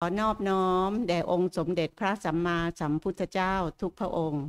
ขอนอบน้อม แด่องค์สมเด็จพระสัมมาสัมพุทธเจ้าทุกพระองค์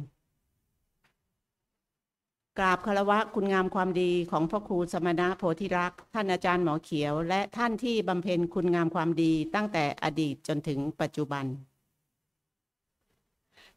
กราบคารวะคุณงามความดีของพระครูสมณะโพธิรักษ์ท่านอาจารย์หมอเขียว และท่านที่บำเพ็ญคุณงามความดีตั้งแต่อดีตจนถึงปัจจุบัน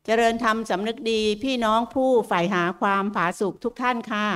เจริญธรรมสำนึกดีพี่น้องผู้ใฝ่หาความผาสุกทุกท่านค่ะ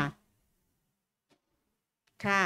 ค่ะ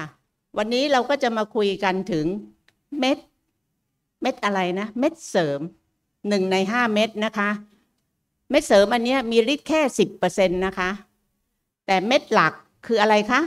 วันนี้เราก็จะมาคุยกันถึงเม็ด เม็ดอะไรนะ เม็ดเสริมหนึ่งในห้าเม็ดนะคะ เม็ดเสริมอันนี้มีฤทธิ์แค่สิบเปอร์เซ็นต์นะคะ แต่เม็ดหลักคืออะไรคะ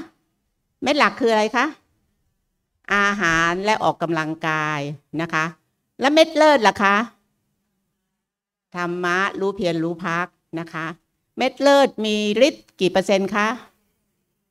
เม็ดหลักคืออะไรคะ อาหารและออกกำลังกายนะคะ และเม็ดเลิศล่ะคะธรรมะรู้เพียรรู้พักนะคะ เม็ดเลิศมีฤทธิ์กี่เปอร์เซ็นต์คะ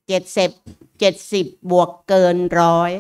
เจ็ดสิบเจ็ดสิบบวกเกินร้อย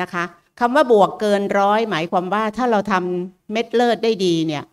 นะคะ คำว่าบวกเกินร้อยหมายความว่าถ้าเราทำเม็ดเลิศได้ดีเนี่ย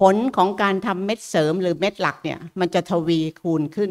ผลของการทำเม็ดเสริมหรือเม็ดหลักเนี่ยมันจะทวีคูณขึ้น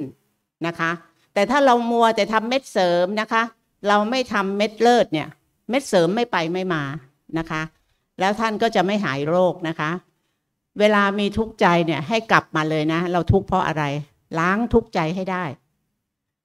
นะคะ แต่ถ้าเรามัวแต่ทำเม็ดเสริมนะคะ เราไม่ทำเม็ดเลิศเนี่ยเม็ดเสริมไม่ไปไม่มานะคะ แล้วท่านก็จะไม่หายโรคนะคะ เวลามีทุกข์ใจเนี่ยให้กลับมาเลยนะ เราทุกข์เพราะอะไร ล้างทุกข์ใจให้ได้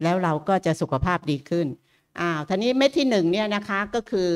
แล้วเราก็จะสุขภาพดีขึ้นอ้าวทีนี้เม็ดที่หนึ่งเนี่ยนะคะก็คือ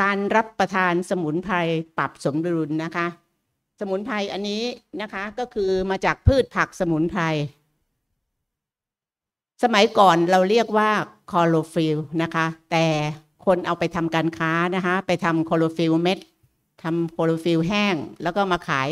การรับประทานสมุนไพรปรับสมดุลนะคะ สมุนไพรอันนี้นะคะก็คือมาจากพืชผักสมุนไพรสมัยก่อนเราเรียกว่าคลอโรฟิลล์นะคะ แต่คนเอาไปทำการค้านะคะ ไปทำคลอโรฟิลล์เม็ดทำคลอโรฟิลล์แห้ง แล้วก็มาขาย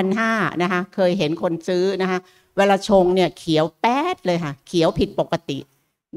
2,500นะคะ เคยเห็นคนซื้อนะคะ เวลาชงเนี่ยเขียวแป๊ดเลยค่ะ เขียวผิดปกติ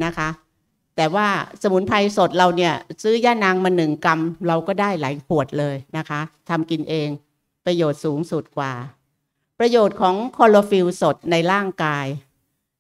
นะคะ แต่ว่าสมุนไพรสดเราเนี่ยซื้อย่านางมาหนึ่งกรัมเราก็ได้หลายขวดเลยนะคะทำกินเองประโยชน์สูงสุดกว่า ประโยชน์ของคลอโรฟิลล์สดในร่างกาย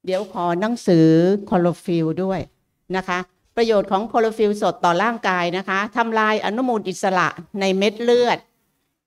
เดี๋ยวขอหนังสือคลอโรฟิลล์ด้วยนะคะประโยชน์ของคลอโรฟิลล์สดต่อร่างกายนะคะทำลายอนุมูลอิสระในเม็ดเลือด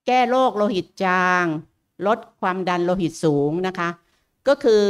แก้โรคโลหิตจาง ลดความดันโลหิตสูงนะคะ ก็คือ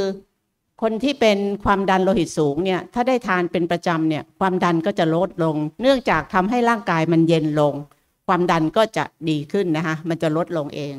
คนที่เป็นความดันโลหิตสูงเนี่ยถ้าได้ทานเป็นประจำเนี่ยความดันก็จะลดลง เนื่องจากทำให้ร่างกายมันเย็นลง ความดันก็จะดีขึ้นนะคะมันจะลดลงเอง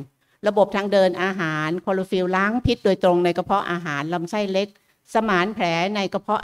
ระบบทางเดินอาหารคลอโรฟิลล์ล้างพิษโดยตรงในกระเพาะอาหารลำไส้เล็ก สมานแผลในกระเพาะ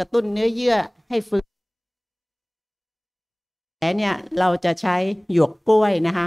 กระตุ้นเนื้อเยื่อให้ฟื้นแผลเนี่ยเราจะใช้หยวกกล้วยนะคะ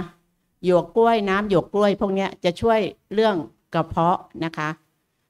หยวกกล้วยน้ำหยวกกล้วย พวกนี้จะช่วยเรื่องกระเพาะนะคะ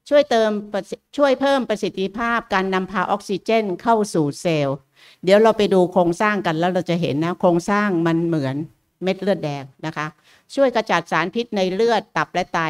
ช่วยเติมช่วยเพิ่มประสิทธิภาพการนำพาออกซิเจนเข้าสู่เซลล์ เดี๋ยวเราไปดูโครงสร้างกันแล้วเราจะเห็นนะ โครงสร้างมันเหมือนเม็ดเลือดแดงนะคะ ช่วยกระจัดสารพิษในเลือดตับและไต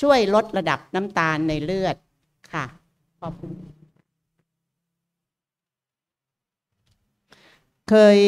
ช่วยลดระดับน้ำตาลในเลือดค่ะขอบคุณเคย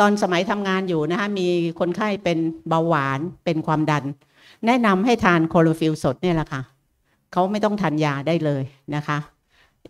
ตอนสมัยทำงานอยู่นะคะมีคนไข้เป็นเบาหวานเป็นความดัน แนะนำให้ทานโคลฟิลสดเนี่ยแหละค่ะ เขาไม่ต้องทานยาได้เลยนะคะ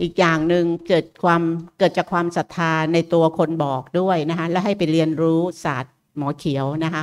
อีกอย่างหนึ่งเกิดความเกิดจากความศรัทธาในตัวคนบอกด้วยนะคะและให้ไปเรียนรู้ศาสตร์หมอเขียวนะคะ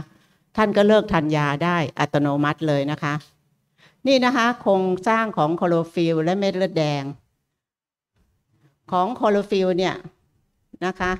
ท่านก็เลิกทานยาได้อัตโนมัติเลยนะคะ นี่นะคะโครงสร้างของคลอโรฟิลล์และเม็ดเลือดแดง ของคลอโรฟิลล์เนี่ยนะคะ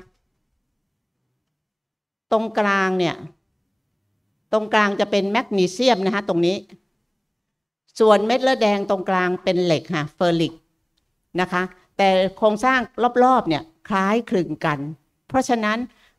ตรงกลางเนี่ยตรงกลางจะเป็นแมกนีเซียมนะคะตรงนี้ ส่วนเม็ดเลือดแดงตรงกลางเป็นเหล็กค่ะ ferric นะคะ แต่โครงสร้างรอบๆเนี่ยคล้ายคลึงกัน เพราะฉะนั้น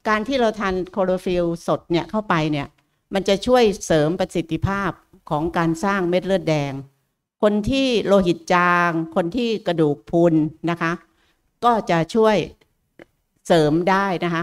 การที่เราทานคลอโรฟิลล์สดเนี่ยเข้าไปเนี่ยมันจะช่วยเสริมประสิทธิภาพของการสร้างเม็ดเลือดแดง คนที่โลหิตจาง คนที่กระดูกพรุนนะคะ ก็จะช่วยเสริมได้นะคะ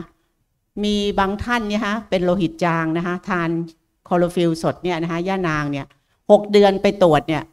มีบางท่านเนี่ยฮะเป็นโลหิตจางนะคะ ทานคลอโรฟิลล์สดเนี่ยนะคะย่านางเนี่ย หกเดือนไปตรวจเนี่ย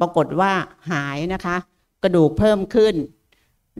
ปรากฏว่าหายนะคะ กระดูกเพิ่มขึ้น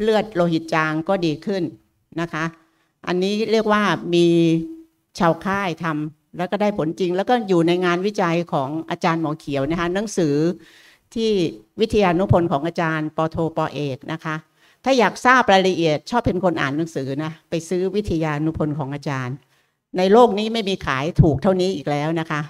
เลือดโลหิตจางก็ดีขึ้นนะคะ อันนี้เรียกว่ามีชาวค่ายทำแล้วก็ได้ผลจริง แล้วก็อยู่ในงานวิจัยของอาจารย์หมอเขียวนะคะหนังสือที่วิทยานุพนธ์ของอาจารย์ปโทปเอกนะคะ ถ้าอยากทราบรายละเอียด ชอบเป็นคนอ่านหนังสือนะไปซื้อวิทยานุพนธ์ของอาจารย์ ในโลกนี้ไม่มีขายถูกเท่านี้อีกแล้วนะคะ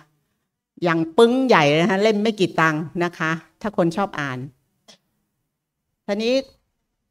อย่างปึ้งใหญ่นะคะเล่มไม่กี่ตังค์นะคะ ถ้าคนชอบอ่านทีนี้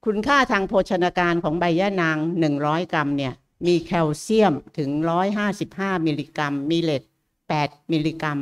คุณค่าทางโภชนาการของใบย่านางหนึ่งร้อยกรัมเนี่ย มีแคลเซียมถึงร้อยห้าสิบห้ามิลลิกรัม มีเหล็ก8มิลลิกรัม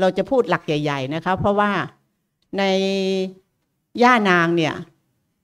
เราจะพูดหลักใหญ่ ๆ นะคะ เพราะว่าในย่านางเนี่ย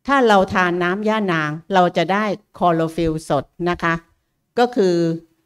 ถ้าเราทานน้ำย่านาง เราจะได้คลอโรฟิลล์สดนะคะ ก็คือ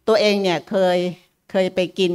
ตัวเองเนี่ยเคยเคยไปกิน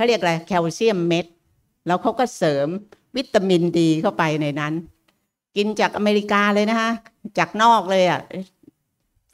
เขาเรียกอะไรแคลเซียมเม็ด แล้วเขาก็เสริมวิตามินดีเข้าไปในนั้น กินจากอเมริกาเลยนะคะ จากนอกเลยอะ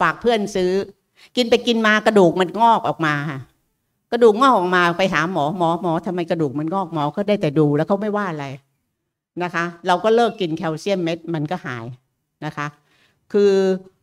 ฝากเพื่อนซื้อ กินไปกินมากระดูกมันงอกออกมาค่ะกระดูกงอกออกมาไปหาหมอหมอหมอทำไมกระดูกมันงอกหมอก็ได้แต่ดูแล้วเขาไม่ว่าอะไรนะคะ เราก็เลิกกินแคลเซียมเม็ดมันก็หายนะคะ คือ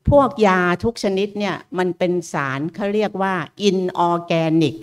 พวกยาทุกชนิดเนี่ยมันเป็นสารเขาเรียกว่า inorganic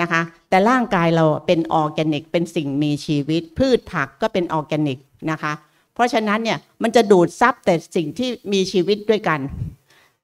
นะคะ แต่ร่างกายเราเป็นออร์แกนิก เป็นสิ่งมีชีวิต พืชผักก็เป็นออร์แกนิกนะคะ เพราะฉะนั้นเนี่ยมันจะดูดซับแต่สิ่งที่มีชีวิตด้วยกัน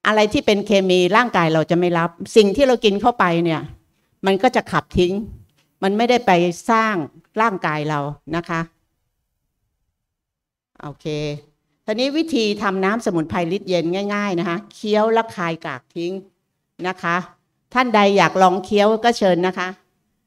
อะไรที่เป็นเคมีร่างกายเราจะไม่รับ สิ่งที่เรากินเข้าไปเนี่ย มันก็จะขับทิ้ง มันไม่ได้ไปสร้างร่างกายเรานะคะโอเคทีนี้วิธีทำน้ำสมุนไพรลิตรเย็นง่าย ๆ นะคะ เคี้ยวแล้วคายกากทิ้งนะคะ ท่านใดอยากลองเคี้ยวก็เชิญนะคะ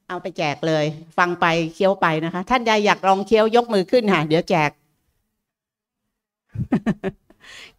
เอาไปแจกเลย ฟังไปเคี้ยวไปนะคะ ท่านใดอยากลองเคี้ยวยกมือขึ้นค่ะ เดี๋ยวแจก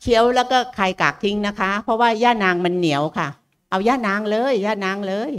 เคี้ยวแล้วก็ใคายกากทิ้งนะคะ เพราะว่าย่านางมันเหนียวค่ะ เอาย่านางเลยย่านางเลย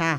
ค่ะ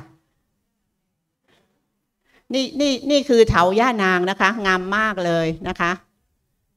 นี่นี่นี่คือเถาย่านางนะคะ งามมากเลยนะคะ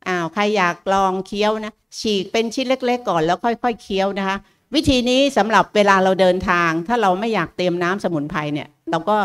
อ้าวใครอยากลองเคี้ยวนะฉีกเป็นชิ้นเล็ก ๆ ก่อนแล้วค่อยๆเคี้ยวนะคะ วิธีนี้สำหรับเวลาเราเดินทาง ถ้าเราไม่อยากเตรียมน้ำสมุนไพรเนี่ย เราก็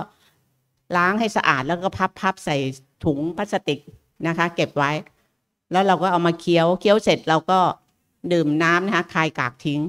ล้างให้สะอาดแล้วก็พับๆใส่ถุงพลาสติกนะคะ เก็บไว้ แล้วเราก็เอามาเคี้ยวเคี้ยวเสร็จเราก็ดื่มน้ำนะคะคายกากทิ้ง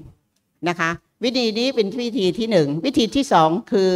นะคะ วิธีนี้เป็นวิธีที่หนึ่งวิธีที่สองคือ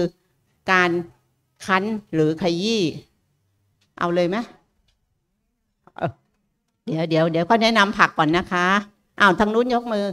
การคั้นหรือขยี้เอาเลยไหมเดี๋ยวเดี๋ยวเดี๋ยวก็แนะนำผักก่อนนะคะอ้าวทางนู้นยกมือ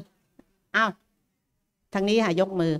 อ้าว ทางนี้ค่ะยกมือ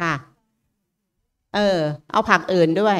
ค่ะ เออ เอาผักอื่นด้วย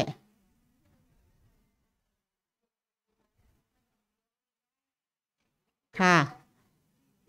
ค่ะ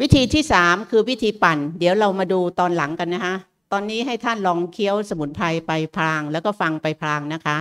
วิธีที่สามคือวิธีปั่น เดี๋ยวเรามาดูตอนหลังกันนะคะ ตอนนี้ให้ท่านลองเคี้ยวสมุนไพรไปพลาง แล้วก็ฟังไปพลางนะคะ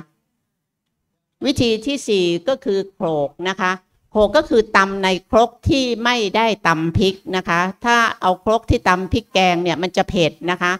วิธีที่สี่ก็คือโขลกนะคะ โขกก็คือตำในครกที่ไม่ได้ตำพริกนะคะ ถ้าเอาครกที่ตำพริกแกงเนี่ยมันจะเผ็ดนะคะ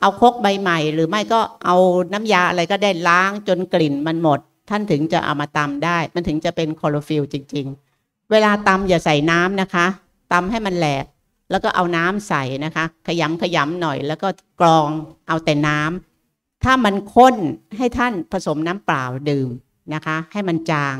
เอาครกใบใหม่หรือไม่ก็เอาน้ำยาอะไรก็ได้ล้างจนกลิ่นมันหมด ท่านถึงจะเอามาตำได้ มันถึงจะเป็นคลอโรฟิลจริง ๆ เวลาตำอย่าใส่น้ำนะคะตำให้มันแหลก แล้วก็เอาน้ำใส่นะคะ ขยำขยำหน่อย แล้วก็กรองเอาแต่น้ำถ้ามันข้นให้ท่านผสมน้ำเปล่าดื่มนะคะ ให้มันจาง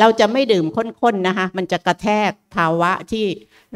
เราจะไม่ดื่มข้นๆนะคะ มันจะกระแทกภาวะที่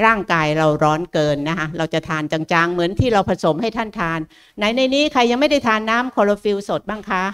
ร่างกายเราร้อนเกินนะคะ เราจะทานจางๆ เหมือนที่เราผสมให้ท่านทาน ไหนในนี้ใครยังไม่ได้ทานน้ำคลอโรฟิลสดบ้างคะ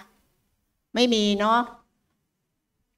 ไม่มีเนาะ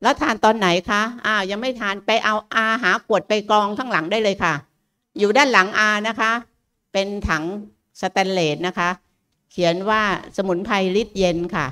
แล้วทานตอนไหนคะ อ้าว ยังไม่ทานไปเอาอาหาขวดไปกองข้างหลังได้เลยค่ะ อยู่ด้านหลังอานะคะ เป็นถังสแตนเลสนะคะ เขียนว่าสมุนไพรฤทธิ์เย็นค่ะ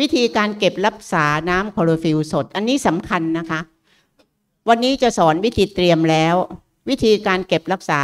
วิธีการเก็บรักษาน้ำคลอโรฟิลล์สด อันนี้สำคัญนะคะ วันนี้จะสอนวิธีเตรียมแล้ว วิธีการเก็บรักษา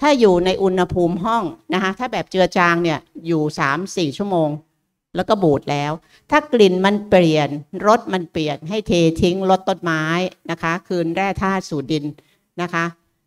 ถ้าอยู่ในอุณหภูมิห้องนะคะ ถ้าแบบเจือจางเนี่ยอยู่สามสี่ชั่วโมง แล้วก็บูดแล้ว ถ้ากลิ่นมันเปลี่ยนรสมันเปลี่ยน ให้เททิ้งรดต้นไม้นะคะ คืนแร่ธาตุสู่ดินนะคะ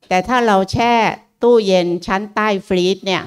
แต่ถ้าเราแช่ตู้เย็นชั้นใต้ freeze เนี่ย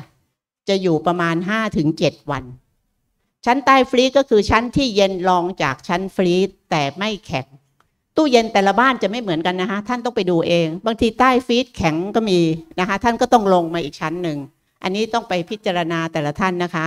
จะอยู่ประมาณ 5-7 วัน ชั้นใต้ freeze ก็คือชั้นที่เย็นรองจากชั้น freeze แต่ไม่แข็ง ตู้เย็นแต่ละบ้านจะไม่เหมือนกันนะคะท่านต้องไปดูเอง บางทีใต้ freeze แข็งก็มีนะคะ ท่านก็ต้องลงมาอีกชั้นหนึ่งอันนี้ต้องไปพิจารณาแต่ละท่านนะคะ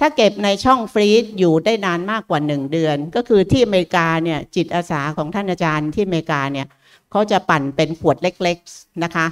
ถ้าเก็บในช่องฟรีซอยู่ได้นานมากกว่าหนึ่งเดือน ก็คือที่อเมริกาเนี่ยจิตอาสาของท่านอาจารย์ที่อเมริกาเนี่ยเขาจะปั่นเป็นขวดเล็กๆนะคะ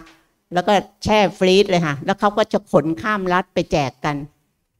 แล้วก็แช่ฟรีซเลยค่ะแล้วเขาก็จะขนข้ามรัฐไปแจกกัน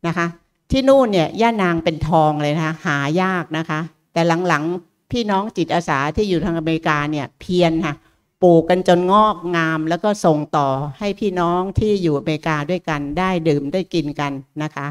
นะคะ ที่นู่นเนี่ยย่านางเป็นทองเลยนะคะหายากนะคะ แต่หลังๆพี่น้องจิตอาสาที่อยู่ทางอเมริกาเนี่ยเพียรค่ะปลูกกันจนงอกงาม แล้วก็ส่งต่อให้พี่น้องที่อยู่อเมริกาด้วยกันได้ดื่มได้กินกันนะคะ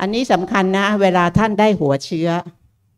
อันนี้สำคัญนะ เวลาท่านได้หัวเชื้อ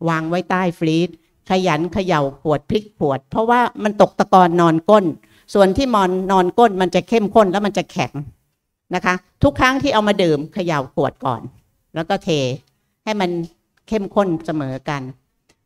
วางไว้ใต้ฟรีซขยันเขย่าขวดพลิกขวด เพราะว่ามันตกตะกอนนอนก้น ส่วนที่มอนนอนก้นมันจะเข้มข้นแล้วมันจะแข็ง นะคะ ทุกครั้งที่เอามาดื่มเขย่าขวดก่อน แล้วก็เทให้มันเข้มข้นเสมอกัน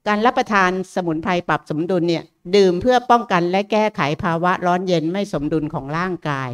การรับประทานสมุนไพรปรับสมดุลเนี่ยดื่มเพื่อป้องกันและแก้ไขภาวะร้อนเย็นไม่สมดุลของร่างกาย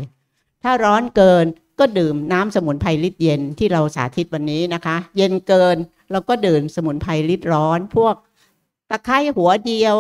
ถ้าร้อนเกินก็ดื่มน้ำสมุนไพรลิตรเย็นที่เราสาธิตวันนี้นะคะ เย็นเกินเราก็ดื่มสมุนไพรลิตรร้อน พวกตะไคร้หัวเดียว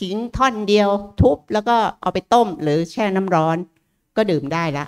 ขิงท่อนเดียวทุบแล้วก็เอาไปต้มหรือแช่น้ำร้อน ก็ดื่มได้ละ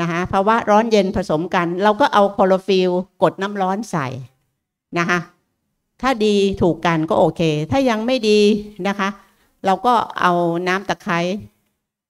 นะคะภาวะร้อนเย็นผสมกัน เราก็เอาคลอฟิลกดน้ำร้อนใส่นะคะถ้าดีถูกกันก็โอเค ถ้ายังไม่ดีนะคะ เราก็เอาน้ำตะไคร้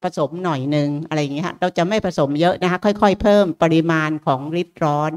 ผสมหน่อยหนึ่งอะไรอย่างเงี้ยเราจะไม่ผสมเยอะนะคะ ค่อยๆ เพิ่มปริมาณของฤทธิ์ร้อน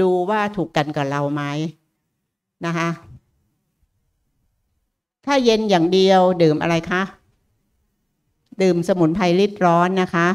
ดูว่าถูกกันกับเราไหมนะคะถ้าเย็นอย่างเดียวดื่มอะไรคะ ดื่มสมุนไพรฤทธิ์ร้อนนะคะ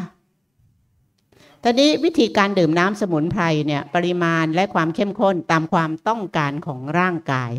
ตอนนี้วิธีการดื่มน้ำสมุนไพรเนี่ยปริมาณและความเข้มข้นตามความต้องการของร่างกาย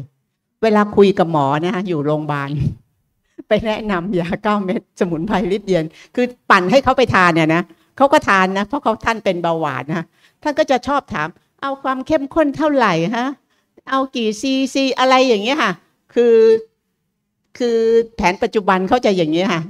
เวลาคุยกับหมอนะคะอยู่โรงพยาบาลไปแนะนำยาเก้าเม็ดสมุนไพรฤทธิ์เย็น คือปั่นให้เขาไปทานเนี่ยนะเขาก็ทานนะเพราะเขาท่านเป็นเบาหวานนะท่านก็จะชอบถาม เอาความเข้มข้นเท่าไหร่ฮะเอากี่ซีซีอะไรอย่างเงี้ยค่ะ คือคือแผนปัจจุบันเขาจะอย่างนี้ยค่ะ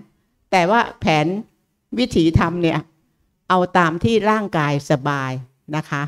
แต่ว่าแผนวิถีธรรมเนี่ย เอาตามที่ร่างกายสบายนะคะ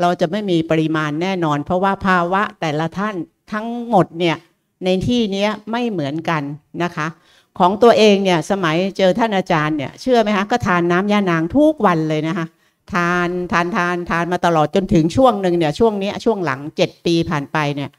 เราจะไม่มีปริมาณแน่นอน เพราะว่าภาวะแต่ละท่านทั้งหมดเนี่ยในที่นี้ไม่เหมือนกันนะคะ ของตัวเองเนี่ยสมัยเจอท่านอาจารย์เนี่ยเชื่อไหมคะก็ทานน้ำยานางทุกวันเลยนะคะทานทานทานทานมาตลอดจนถึงช่วงหนึ่งเนี่ยช่วงนี้ช่วงหลังเจ็ดปีผ่านไปเนี่ย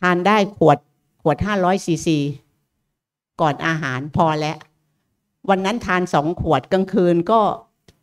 ทานได้ขวดขวดห้าร้อยซีซีก่อนอาหารพอแล้ว วันนั้นทานสองขวดกลางคืนก็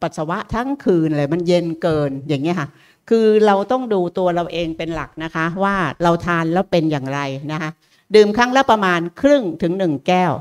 ปัสสาวะทั้งคืนเลยมันเย็นเกินอย่างเงี้ยค่ะคือเราต้องดูตัวเราเองเป็นหลักนะคะ ว่าเราทานแล้วเป็นอย่างไรนะคะดื่มครั้งละประมาณครึ่งถึงหนึ่งแก้ว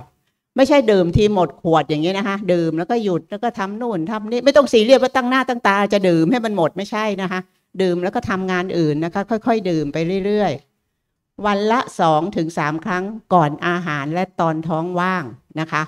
ไม่ใช่ดื่มทีหมดขวดอย่างนี้นะคะ ดื่มแล้วก็หยุดแล้วก็ทำนู่นทำนี่ไม่ต้องสีเรียบว่าตั้งหน้าตั้งตาจะดื่มให้มันหมดไม่ใช่นะคะ ดื่มแล้วก็ทำงานอื่นนะคะ ค่อย ๆ ดื่มไปเรื่อยๆ วันละสองถึงสามครั้งก่อนอาหารและตอนท้องว่างนะคะ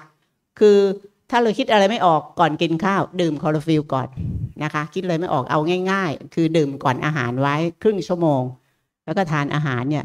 คือ ถ้าเราคิดอะไรไม่ออกก่อนกินข้าว ดื่มคอร์ฟิลก่อนนะคะ คิดเลยไม่ออกเอาง่าย ๆ คือดื่มก่อนอาหารไว้ครึ่งชั่วโมง แล้วก็ทานอาหารเนี่ย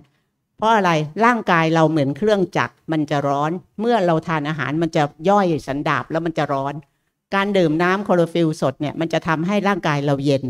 เพราะอะไรร่างกายเราเหมือนเครื่องจักรมันจะร้อน เมื่อเราทานอาหารมันจะย่อยสันดาบแล้วมันจะร้อน การดื่มน้ำคอร์ฟิลสดเนี่ยมันจะทำให้ร่างกายเราเย็น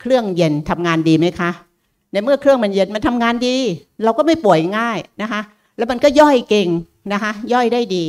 เครื่องเย็นทำงานดีไหมคะในเมื่อเครื่องมันเย็นมันทำงานดี เราก็ไม่ป่วยง่ายนะคะ แล้วมันก็ย่อยเก่งนะคะ ย่อยได้ดี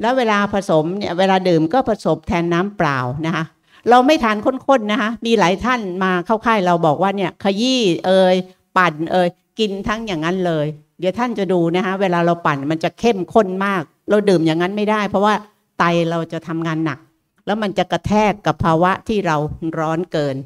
แล้วเวลาผสมเนี่ยเวลาดื่มก็ผสมแทนน้ำเปล่านะคะเราไม่ทานข้นๆนะคะมีหลายท่านมาเข้าค่ายเราบอกว่าเนี่ยขยี้เอ่ยปั่นเอ่ยกินทั้งอย่างนั้นเลย เดี๋ยวท่านจะดูนะคะเวลาเราปั่นมันจะเข้มข้นมาก เราดื่มอย่างนั้นไม่ได้ เพราะว่าไตเราจะทำงานหนัก แล้วมันจะกระแทกกับภาวะที่เราร้อนเกิน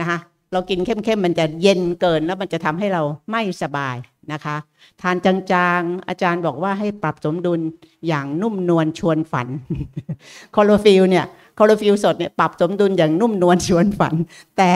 นะคะเรากินเข้มๆมันจะเย็นเกินแล้วมันจะทำให้เราไม่สบาย นะคะ ทานจางๆ อาจารย์บอกว่าให้ปรับสมดุลอย่างนุ่มนวลชวนฝันคลอโรฟิลล์เนี่ยคลอโรฟิลล์สดเนี่ยปรับสมดุลอย่างนุ่มนวลชวนฝัน แต่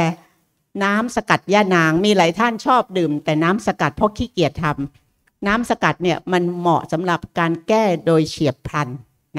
น้ำสกัดย่านางมีหลายท่านชอบดื่ม แต่น้ำสกัดเพราะขี้เกียจทำน้ำสกัดเนี่ยมันเหมาะสำหรับการแก้โดยเฉียบพลัน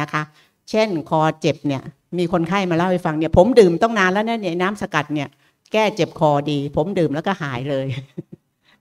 นะคะ เช่นคอเจ็บเนี่ยมีคนไข้มาเล่าให้ฟังเนี่ยผมดื่มต้องนานแล้วเนี่ยน้ำสกัดเนี่ยแก้เจ็บคอดี ผมดื่มแล้วก็หายเลย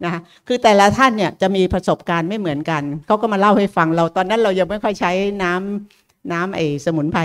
นะคะคือแต่ละท่านเนี่ยจะมีประสบการณ์ไม่เหมือนกันเขาก็มาเล่าให้ฟังเราตอนนั้นเรายังไม่ค่อยใช้น้ำน้ำไอ้สมุนไพร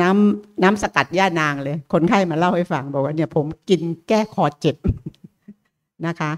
น้ำน้ำสกัดย่านางเลย คนไข้มาเล่าให้ฟังบอกว่าเนี่ยผมกินแก้คอเจ็บนะคะ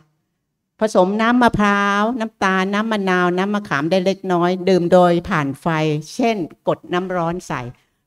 ผสมน้ำมะพร้าว น้ำตาล น้ำมะนาว น้ำมะขามได้เล็กน้อย ดื่มโดยผ่านไฟ เช่น กดน้ำร้อนใส่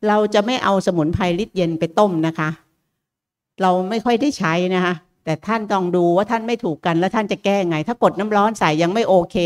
เราจะไม่เอาสมุนไพรลิตรเย็นไปต้มนะคะ เราไม่ค่อยได้ใช้นะคะ แต่ท่านต้องดูว่าท่านไม่ถูกกันแล้วท่านจะแก้ไง ถ้ากดน้ำร้อนใส่ยังไม่โอเค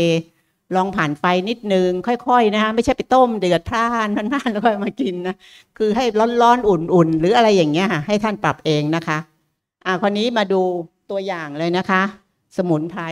ลองผ่านไฟนิดนึง ค่อยๆนะคะไม่ใช่ไปต้มเดือดพร่านพร่านแล้วก็มากินนะคือให้ร้อนๆอุ่นๆ หรืออะไรอย่างเงี้ยค่ะให้ท่านปรับเองนะคะอ่าคนนี้มาดูตัวอย่างเลยนะคะ สมุนไพร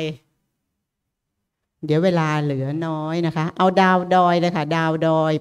เดี๋ยวเวลาเหลือน้อยนะคะ เอาดาวดอยเลยค่ะ ดาวดอย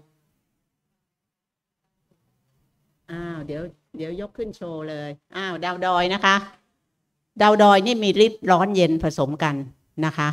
อ้าวเดี๋ยวเดี๋ยวยกขึ้นโชว์เลยอ้าวดาวดอยนะคะ ดาวดอยนี่มีฤทธิ์ร้อนเย็นผสมกันนะคะ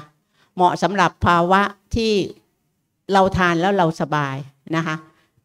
เหมาะสำหรับภาวะที่เราทานแล้วเราสบายนะคะ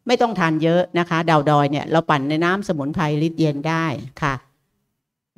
ไม่ต้องทานเยอะนะคะ ดาวดอยเนี่ยเราปั่นในน้ำสมุนไพรฤทธิ์เย็นได้ค่ะ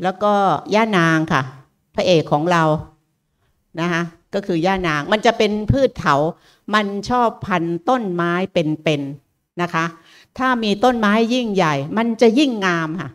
แล้วก็ย่านางค่ะ พระเอกของเรานะคะก็คือย่านางมันจะเป็นพืชเถา มันชอบพันต้นไม้เป็นๆนะคะ ถ้ามีต้นไม้ยิ่งใหญ่ มันจะยิ่งงามค่ะ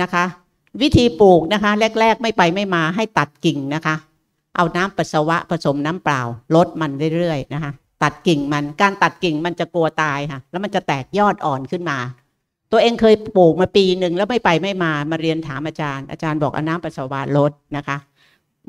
นะคะ วิธีปลูกนะคะ แรก ๆ ไม่ไปไม่มาให้ตัดกิ่งนะคะ เอาน้ำปัสสาวะผสมน้ำเปล่าลดมันเรื่อยๆนะคะ ตัดกิ่งมันการตัดกิ่งมันจะกลัวตายค่ะ แล้วมันจะแตกยอดอ่อนขึ้นมา ตัวเองเคยปลูกมาปีหนึ่งแล้วไม่ไปไม่มามาเรียนถามอาจารย์ อาจารย์บอกเอาน้ำปัสสาวะลดนะคะ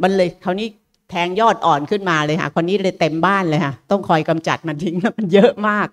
มันเลยคราวนี้แทงยอดอ่อนขึ้นมาเลยค่ะคนนี้เลยเต็มบ้านเลยค่ะ ต้องคอยกำจัดมันทิ้งแล้วมันเยอะมาก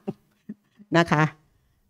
นะคะ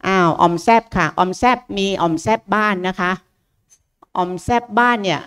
อ้าวอมแซบค่ะอมแซบมีอมแซบบ้านนะคะ อมแซบบ้านเนี่ย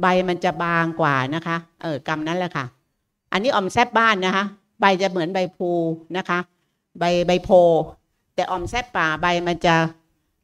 ใบมันจะบางกว่านะคะ เออกำนั้นแหละค่ะ อันนี้ออมแซบบ้านนะคะ ใบจะเหมือนใบพูนะคะ ใบใบโพ แต่ออมแซบป่าใบมันจะ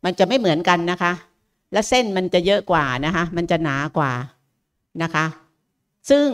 มันจะไม่เหมือนกันนะคะ และเส้นมันจะเยอะกว่านะคะ มันจะหนากว่านะคะ ซึ่ง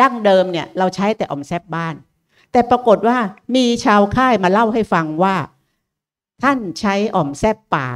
ดั้งเดิมเนี่ยเราใช้แต่ออมแซบบ้าน แต่ปรากฏว่ามีชาวค่ายมาเล่าให้ฟังว่า ท่านใช้ออมแซบป่า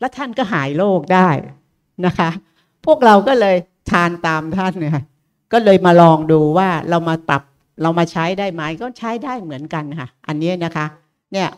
และท่านก็หายโรคได้ นะคะ พวกเราก็เลยทานตามท่านเนี่ยก็เลยมาลองดูว่าเรามาปรับเรามาใช้ได้ไหมก็ใช้ได้เหมือนกันค่ะ อันนี้นะคะ เนี่ย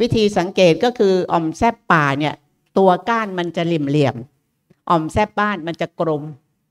วิธีสังเกตก็คือออมแซบป่าเนี่ย ตัวก้านมันจะเหลี่ยมๆออมแซบบ้านมันจะกลม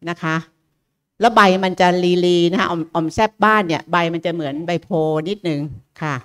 นะคะ แล้วใบมันจะลีลีนะคะออมอมแซบบ้านเนี่ยใบมันจะเหมือนใบโพนิดนึงค่ะ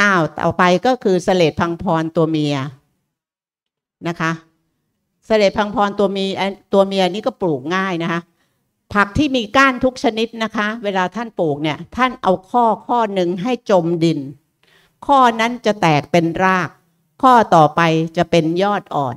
อ้าวต่อไปก็คือเสลดพังพรตัวเมียนะคะ เสลดพังพรตัวมีตัวเมียนี่ก็ปลูกง่ายนะคะ ผักที่มีก้านทุกชนิดนะคะ เวลาท่านปลูกเนี่ย ท่านเอาข้อข้อหนึ่งให้จมดิน ข้อนั้นจะแตกเป็นราก ข้อต่อไปจะเป็นยอดอ่อน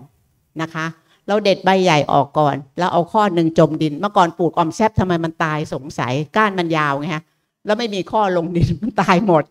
นะคะ เราเด็ดใบใหญ่ออกก่อน แล้วเอาข้อหนึ่งจมดิน เมื่อก่อนปลูกออมแซบทำไมมันตายสงสัยก้านมันยาวไงฮะแล้วไม่มีข้อลงดินมันตายหมด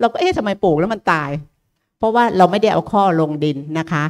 เราก็เอ๊ะทำไมปลูกแล้วมันตาย เพราะว่าเราไม่ได้เอาข้อลงดินนะคะ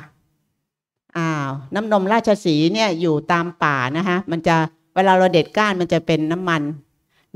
อ้าวน้ำนมราชสีเนี่ยอยู่ตามป่านะคะมันจะเวลาเราเด็ดก้านมันจะเป็นน้ำมัน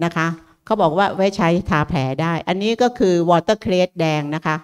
นะคะเขาบอกว่าไว้ใช้ทาแผลได้ อันนี้ก็คือวอเตอร์เครสแดงนะคะ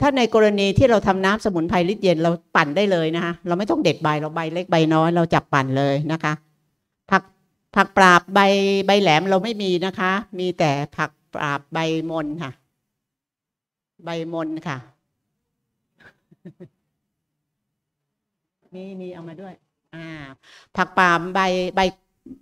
ถ้าในกรณีที่เราทำน้ำสมุนไพรลิตรเย็นเราปั่นได้เลยนะคะเราไม่ต้องเด็ดใบเราใบเล็กใบน้อยเราจับปั่นเลยนะคะผักผักปราบใบใบแหลมเราไม่มีนะคะ มีแต่ผักปราบใบมนค่ะ ใบมนค่ะ นี่นี่เอามาด้วย อ่า ผักปาล์มใบใบ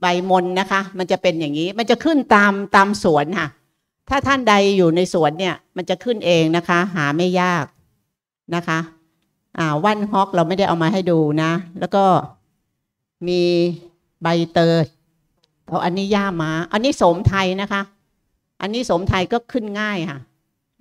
ใบมนนะคะ มันจะเป็นอย่างนี้ มันจะขึ้นตามตามสวนค่ะ ถ้าท่านใดอยู่ในสวนเนี่ย มันจะขึ้นเองนะคะ หาไม่ยากนะคะ อ่าวันฮอกเราไม่ได้เอามาให้ดูนะ แล้วก็มีใบเตยเอาอันนี้ย่ามา อันนี้สมไทยนะคะ อันนี้สมไทยก็ขึ้นง่ายค่ะ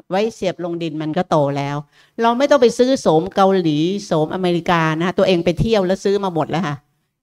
ไว้เสียบลงดินมันก็โตแล้ว เราไม่ต้องไปซื้อโสมเกาหลีโสมอเมริกานะตัวเองไปเที่ยวแล้วซื้อมาหมดแล้วค่ะ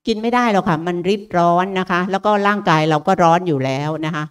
กินไม่ได้หรอกค่ะ มันริดร้อนนะคะ แล้วก็ร่างกายเราก็ร้อนอยู่แล้วนะคะ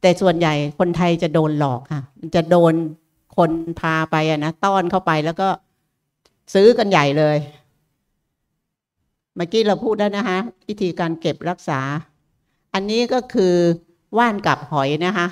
แต่ส่วนใหญ่คนไทยจะโดนหลอกค่ะ จะโดนคนพาไปอะนะต้อนเข้าไปแล้วก็ซื้อกันใหญ่เลย เมื่อกี้เราพูดแล้วนะคะ วิธีการเก็บรักษา อันนี้ก็คือว่านกับหอยนะคะ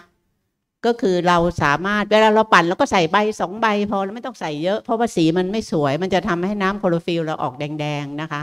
ก็คือเราสามารถเวลาเราปั่นเราก็ใส่ใบสองใบพอเราไม่ต้องใส่เยอะเพราะว่าสีมันไม่สวย มันจะทำให้น้ำโคลอฟิลเราออกแดงๆนะคะ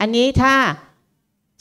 อันนี้ถ้า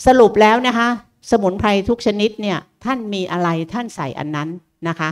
สรุปแล้วนะคะ สมุนไพรทุกชนิดเนี่ยท่านมีอะไรท่านใส่อันนั้นนะคะ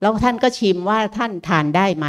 แล้วท่านก็ชิมว่าท่านทานได้ไหม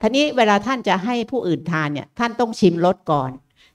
ทีนี้เวลาท่านจะให้ผู้อื่นทานเนี่ยท่านต้องชิมรสก่อน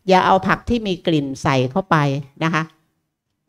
อย่าเอาผักที่มีกลิ่นใส่เข้าไปนะคะ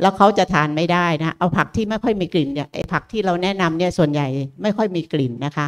แล้วเขาจะทานไม่ได้นะ เอาผักที่ไม่ค่อยมีกลิ่นเนี่ยไอ้ผักที่เราแนะนำเนี่ยส่วนใหญ่ไม่ค่อยมีกลิ่นนะคะ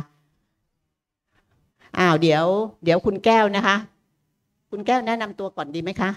อ้าวเดี๋ยว เดี๋ยวคุณแก้วนะคะ คุณแก้วแนะนำตัวก่อนดีไหมคะ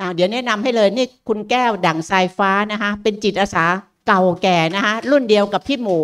อ้าวเดี๋ยวแนะนำให้เลยนี่คุณแก้วดั่งสายฟ้านะคะ เป็นจิตอาสาเก่าแก่นะคะ รุ่นเดียวกับพี่หมู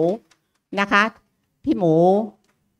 นะคะ พี่หมู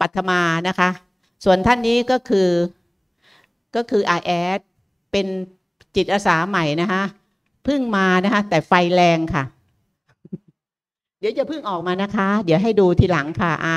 ปัทมานะคะ ส่วนท่านนี้ก็คือก็คืออาแอดเป็นจิตอาสาใหม่นะคะ พิ่งมานะคะ แต่ไฟแรงค่ะ เดี๋ยวจะพิ่งออกมานะคะ เดี๋ยวให้ดูทีหลังค่ะอา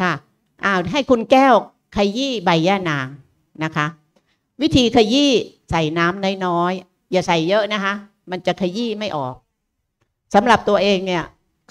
ค่ะอ้าวให้คุณแก้วขยี้ใบย่านางนะคะ วิธีขยี้ใส่น้ำน้อยๆอย่าใส่เยอะนะคะ มันจะขยี้ไม่ออกสำหรับตัวเองเนี่ย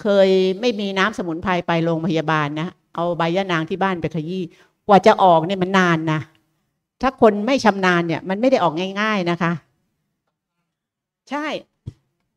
เคยไม่มีน้ำสมุนไพรไปโรงพยาบาลนะเอาใบย่านางที่บ้านไปขยี้กว่าจะออกเนี่ยมันนานนะถ้าคนไม่ชำนาญเนี่ย มันไม่ได้ออกง่าย ๆนะคะ ใช่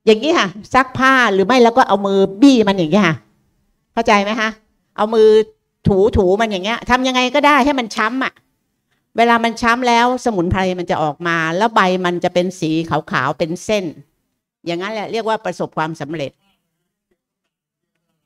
อย่างนี้ค่ะซักผ้าหรือไม่แล้วก็เอามือบี้มันอย่างนี้ค่ะ เข้าใจไหมคะเอามือถูถูมันอย่างเงี้ยทำยังไงก็ได้ให้มันช้ำอะ เวลามันช้ำแล้วสมุนไพรมันจะออกมา แล้วใบมันจะเป็นสีขาวๆเป็นเส้น อย่างนั้นแหละเรียกว่าประสบความสำเร็จ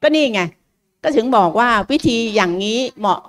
ก็นี่ไงก็ถึงบอกว่าวิธีอย่างนี้เหมาะ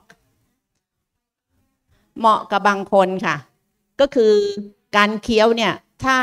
เหมาะกับบางคนค่ะ ก็คือการเคี้ยวเนี่ย ถ้า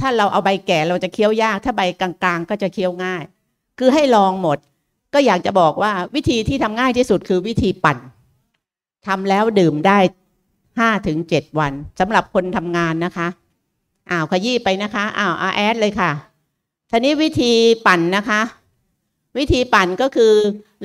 ถ้าเราเอาใบแก่เราจะเคี้ยวยาก ถ้าใบกลางๆ ก็จะเคี้ยวง่าย คือให้ลองหมด ก็อยากจะบอกว่าวิธีที่ทำง่ายที่สุดคือวิธีปั่นทำแล้วดื่มได้ห้าถึงเจ็ดวันสำหรับคนทำงานนะคะอ้าวขยี้ไปนะคะอ้าวอาแอดเลยค่ะทีนี้วิธีปั่นนะคะ วิธีปั่นก็คือ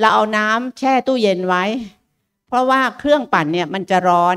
เราเอาน้ำแช่ตู้เย็นไว้ เพราะว่าเครื่องปั่นเนี่ยมันจะร้อน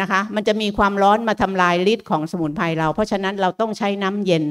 นะคะ มันจะมีความร้อนมาทำลายฤทธิ์ของสมุนไพรเรา เพราะฉะนั้นเราต้องใช้น้ำเย็น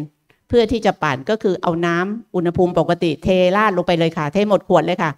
เพื่อที่จะปั่นก็คือเอาน้ำอุณหภูมิปกติเทราดลงไปเลยค่ะ เทหมดขวดเลยค่ะ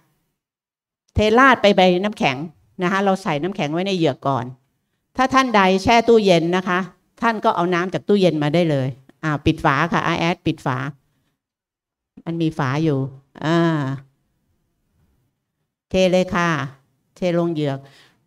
เทราดไปใบน้ำแข็งนะคะ เราใส่น้ำแข็งไว้ในเหยือกก่อน ถ้าท่านใดแช่ตู้เย็นนะคะ ท่านก็เอาน้ำจากตู้เย็นมาได้เลยอ่าปิดฝาค่ะอาแอดปิดฝา มันมีฝาอยู่อ่าเทเลยค่ะ เทลงเหยือก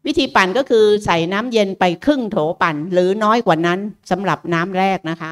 วิธีปั่นก็คือใส่น้ำเย็นไปครึ่งโถปั่น หรือน้อยกว่านั้นสำหรับน้ำแรกนะคะ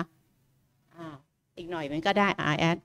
อีกหน่อยมันก็ได้อแอด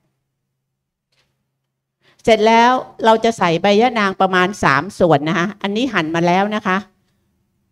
เสร็จแล้วเราจะใส่ใบยะนางประมาณสามส่วนนะคะ อันนี้หั่นมาแล้วนะคะ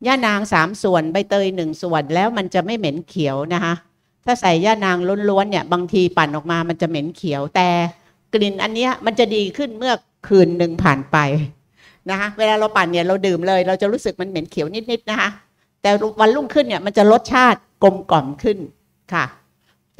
ย่านางสามส่วนใบเตยหนึ่งส่วนแล้วมันจะไม่เหม็นเขียวนะคะ ถ้าใส่ย่านางล้วนๆเนี่ย บางทีปั่นออกมามันจะเหม็นเขียวแต่กลิ่นอันเนี้ยมันจะดีขึ้นเมื่อคืนหนึ่งผ่านไป นะคะเวลาเราปั่นเนี่ยเราดื่มเลย เราจะรู้สึกมันเหม็นเขียวนิดๆนะคะแต่วันรุ่งขึ้นเนี่ยมันจะรสชาติกลมกล่อมขึ้นค่ะ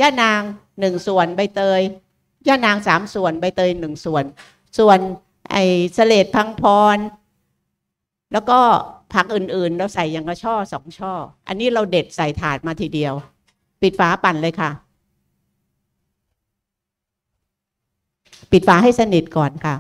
ย่านางหนึ่งส่วนใบเตยย่านางสามส่วนใบเตยหนึ่งส่วน ส่วนไอ้สเลดพังพร แล้วก็ผักอื่นๆ เราใส่อย่างกระช่อสองช่อ อันนี้เราเด็ดใส่ถาดมาทีเดียว ปิดฝาปั่นเลยค่ะ ปิดฝาให้สนิทก่อนค่ะ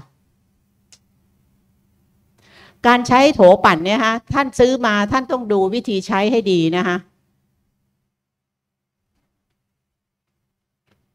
การใช้โถปั่นเนี่ยฮะท่านซื้อมาท่านต้องดูวิธีใช้ให้ดีนะคะ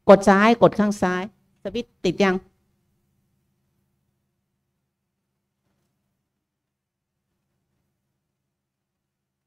กดซ้ายกดข้างซ้าย สวิตติดยัง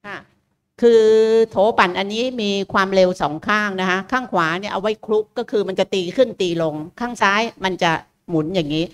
ค่ะคือโถปั่นอันนี้มีความเร็วสองข้างนะคะ ข้างขวาเนี่ยเอาไว้คลุกก็คือมันจะตีขึ้นตีลง ข้างซ้ายมันจะหมุนอย่างนี้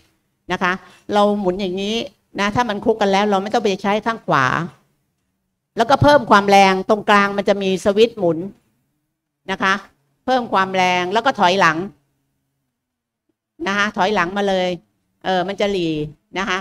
นะคะ เราหมุนอย่างนี้ นะถ้ามันคลุกกันแล้ว เราไม่ต้องไปใช้ข้างขวา แล้วก็เพิ่มความแรงตรงกลางมันจะมีสวิตช์หมุนนะคะ เพิ่มความแรงแล้วก็ถอยหลังนะคะถอยหลังมาเลย เออมันจะหลีนะคะ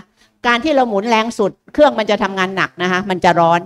การที่เราหมุนแรงสุด เครื่องมันจะทำงานหนักนะคะ มันจะร้อน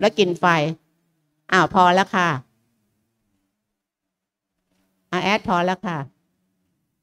แล้วกินไฟอ้าวพอแล้วค่ะอาแอดพอแล้วค่ะ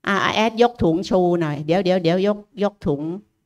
อ่าแอดยกถุงชูหน่อย เดี๋ยวเดี๋ยวเดี๋ยวยกยกถุง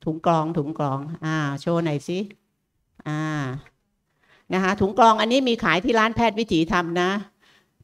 ถุงกรองถุงกรอง อ่า โชว์หน่อยสิอ่านะคะถุงกรองอันนี้มีขายที่ร้านแพทย์วิถีธรรมนะ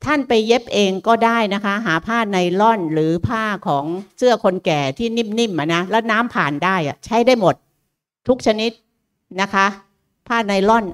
ท่านไปเย็บเองก็ได้นะคะ หาผ้าไนล่อนหรือผ้าของเสื้อคนแก่ที่นิ่มๆอะนะแล้วน้ำผ่านได้อะใช้ได้หมด ทุกชนิดนะคะ ผ้าไนล่อน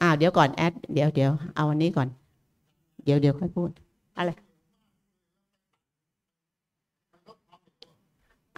อ้าวเดี๋ยวก่อนแอดเดี๋ยวเดี๋ยวเอาอันนี้ก่อน เดี๋ยวเดี๋ยวค่อยพูดอะไร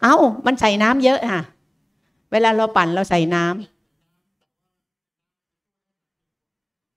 เอามันใส่น้ำเยอะค่ะ เวลาเราปั่นเราใส่น้ำ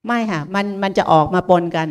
ไม่ค่ะ มันมันจะออกมาปนกัน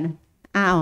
อ้าว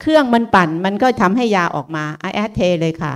เครื่องมันปั่นมันก็ทำให้ยาออกมาไอแอดเทเลยค่ะ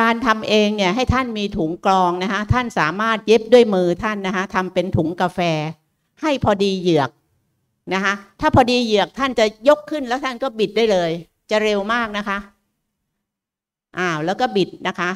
การทำเองเนี่ยให้ท่านมีถุงกรองนะคะท่านสามารถเย็บด้วยมือท่านนะคะทำเป็นถุงกาแฟ ให้พอดีเหยือกนะคะถ้าพอดีเหยือกท่านจะยกขึ้นแล้วท่านก็บิดได้เลย จะเร็วมากนะคะ อ้าวแล้วก็บิดนะคะ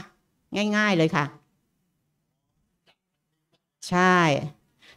ง่าย ๆเลยค่ะ ใช่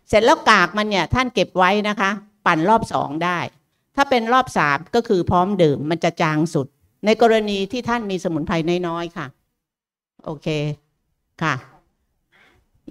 เสร็จแล้วกากมันเนี่ย ท่านเก็บไว้นะคะ ปั่นรอบสองได้ ถ้าเป็นรอบสามก็คือพร้อมดื่ม มันจะจางสุด ในกรณีที่ท่านมีสมุนไพรน้อยๆค่ะ โอเคค่ะ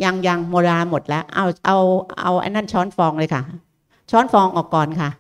ยังยังโมราหมดแล้ว เอาเอาเอาไอันนั้นช้อนฟองเลยค่ะ ช้อนฟองออกก่อนค่ะ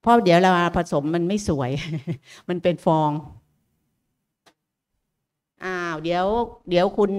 เพราะเดี๋ยวเราผสมมันไม่สวย มันเป็นฟองาวเดี๋ยว เดี๋ยวคุณ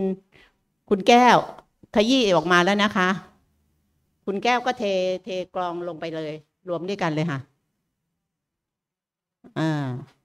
คุณแก้ว ขยี้ออกมาแล้วนะคะ คุณแก้วก็เทเทกรองลงไปเลย รวมด้วยกันเลยค่ะอ่า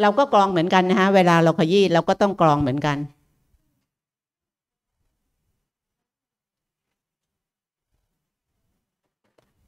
เราก็กรองเหมือนกันนะคะเวลาเราขยี้เราก็ต้องกรองเหมือนกัน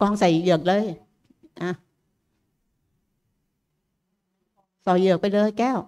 กรองใส่เหยือกเลยอะใส่เหยือกไปเลยแก้ว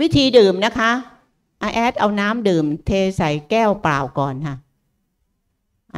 วิธีดื่มนะคะอาแอดเอาน้ำดื่ม เทใส่แก้วเปล่าก่อนค่ะ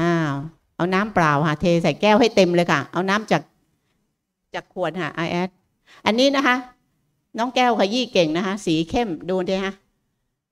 อ้าวเอาน้ำเปล่าค่ะ เทใส่แก้วให้เต็มเลยค่ะ เอาน้ำจากจากขวดค่ะอาแอดอันนี้นะคะ น้องแก้วขยี้เก่งนะคะ สีเข้มดูดิฮะ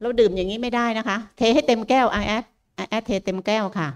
เราดื่มอย่างนี้ไม่ได้นะคะ เทให้เต็มแก้วอาแอดอาแอดเทเต็มแก้วค่ะ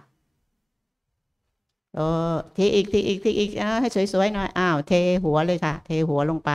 โอ้เทอีกเทอีกเทอีกอให้สวยๆหน่อยอ้าวเทหัวเลยค่ะ เทหัวลงไป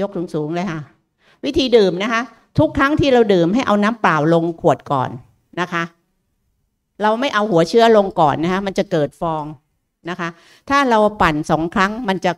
ยกสูงๆเลยค่ะ วิธีดื่มนะคะ ทุกครั้งที่เราดื่มให้เอาน้ำเปล่าลงขวดก่อนนะคะ เราไม่เอาหัวเชื้อลงก่อนนะคะ มันจะเกิดฟองนะคะ ถ้าเราปั่นสองครั้งมันจะ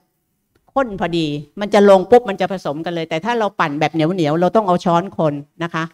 ข้นพอดี มันจะลงปุ๊บมันจะผสมกันเลย แต่ถ้าเราปั่นแบบเหนียวเหนียวเราต้องเอาช้อนคนนะคะ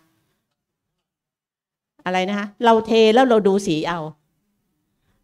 อะไรนะคะเราเทแล้วเราดูสีเอา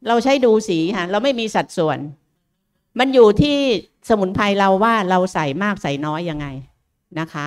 เราใช้ดูสีค่ะเราไม่มีสัดส่วน มันอยู่ที่สมุนไพรเราว่าเราใส่มากใส่น้อยยังไงนะคะ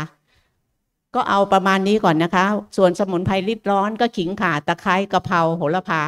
ก็เอาประมาณนี้ก่อนนะคะ ส่วนสมุนไพรริดร้อนก็ขิงข่าตะไคร้กะเพราโหระพา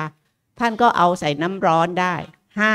ท่านก็เอาใส่น้ำร้อนได้ห้า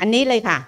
อันนี้เลยค่ะ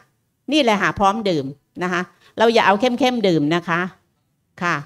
นี่แหละค่ะพร้อมดื่มนะคะ เราอย่าเอาเข้มๆดื่มนะคะค่ะ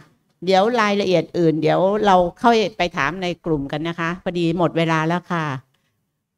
เดี๋ยวรายละเอียดอื่น เดี๋ยวเราเข้าไปถามในกลุ่มกันนะคะพอดีหมดเวลาแล้วค่ะ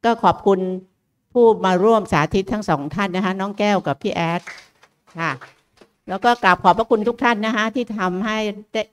ก็ขอบคุณผู้มาร่วมสาธิตทั้งสองท่านนะคะ น้องแก้วกับพี่แอดค่ะ แล้วก็กราบขอบพระคุณทุกท่านนะคะที่ทำให้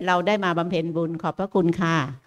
เราได้มาบำเพ็ญบุญขอบพระคุณค่ะ